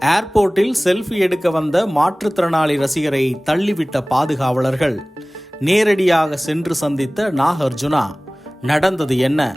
ஏர்போர்ட்டில் செல்ஃபி எடுக்க வந்த மாற்றுத்திறனாளி ரசிகரை தள்ளிவிட்ட பாதுகாவலர்கள். நேரடியாக சென்று சந்தித்த நாகார்ஜுனா நடந்தது என்ன?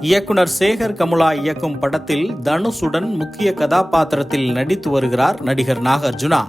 இயக்குனர் சேகர் கமுலா இயக்கும் படத்தில் தனுஷுடன் முக்கிய கதாபாத்திரத்தில் நடித்து வருகிறார் நடிகர் நாகார்ஜுனா.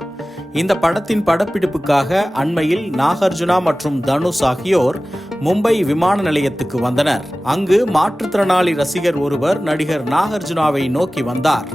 இந்த படத்தின் படப்பிடிப்புக்காக அண்மையில் நாகார்ஜுனா மற்றும் தனுஷ் ஆகியோர் மும்பை விமான நிலையத்துக்கு வந்தனர். அங்கு மாற்றுத்திறனாளி ரசிகர் ஒருவர் நடிகர் நாகார்ஜுனாவை நோக்கி வந்தார்.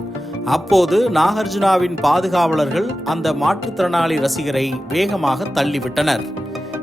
அப்போது நாகார்ஜுனாவின் பாதுகாவலர்கள் அந்த மாற்றுத்திறனாளி ரசிகரை வேகமாக தள்ளிவிட்டனர்.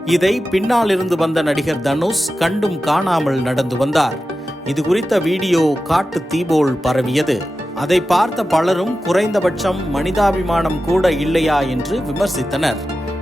இதை பின்னால் இருந்து வந்த நடிகர் தனுஷ் கண்டும் காணாமல் நடந்து வந்தார். இது குறித்த வீடியோ காட்டு தீபோல் பரவியது. அதை பார்த்த பலரும் குறைந்தபட்சம் மனிதாபிமானம் கூட இல்லையா என்று விமர்சித்தனர்.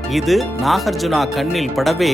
இது நாகார்ஜுனா கண்ணில் படவே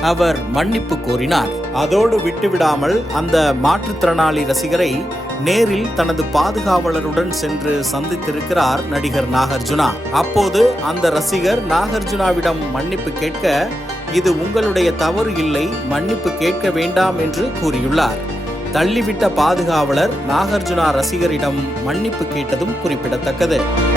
அவர் மன்னிப்பு கோரினார். அதோடு விட்டுவிடாமல் அந்த மாற்றுத்திறனாளி ரசிகரை நேரில் தனது பாதுகாவலருடன் சென்று சந்தித்திருக்கிறார் நடிகர் நாகார்ஜுனா. அப்போது அந்த ரசிகர் நாகார்ஜுனாவிடம் மன்னிப்பு கேட்க இது உங்களுடைய தவறு இல்லை மன்னிப்பு கேட்க வேண்டாம் என்று கூறியுள்ளார். தள்ளிவிட்ட பாதுகாவலர் நாகார்ஜுனா ரசிகரிடம் மன்னிப்பு கேட்டதும் குறிப்பிடத்தக்கது.